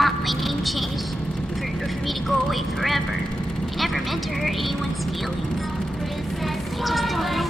want my name changed for, or for me to go away forever. I never meant to hurt anyone's feelings. I just don't know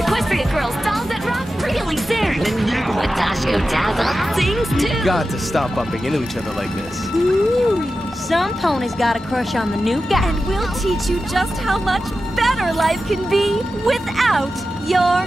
Equestria Girls, dolls that rock, really sing. The new Adagio Dazzle Sings too. Got to stop bumping into each other like this. Ooh, some pony's got a crush on the new guy. And we'll teach you just how much better life can be without your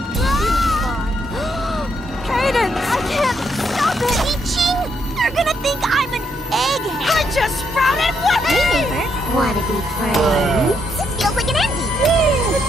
Wanna be friends? This feels like an ending.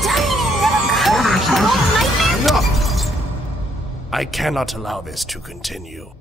Tiny little nightmare. Oh, Enough! I cannot allow this to continue.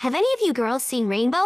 Have any of you girls seen Rainbow?